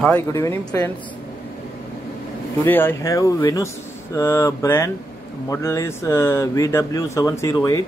Hi, good evening, friends. Today I have Venus uh, brand model is uh, VW708.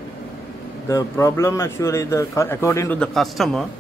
The problem actually, the according to the customer,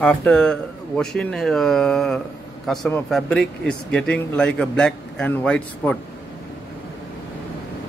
after washing uh, customer fabric is getting like a black and white spot.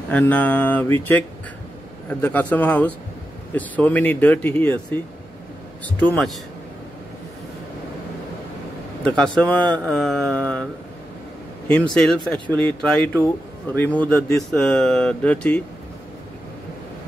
And uh, we check at the customer house, it's so many dirty here. See, it's too much the customer uh, himself actually try to remove the, this uh, dirty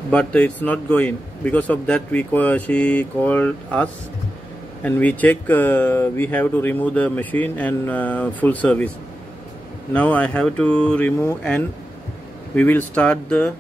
but it's not going. Because of that we call, she called us and we check uh, we have to remove the machine and uh, full service. Now i have to remove and we will start the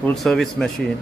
full service machine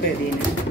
de dinero.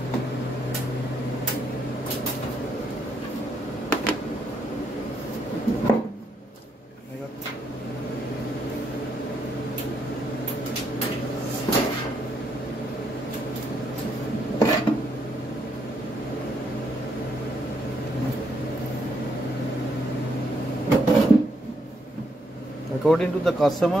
According to the customer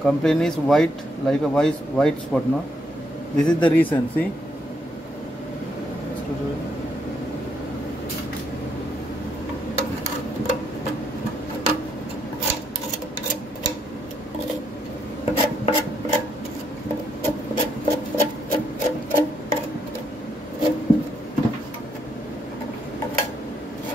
complaint is white like a white white spot no? This is the reason see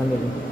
Ah.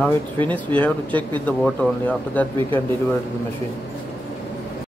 Now it's finished. We have to check with the water only. After that, we can deliver to the machine.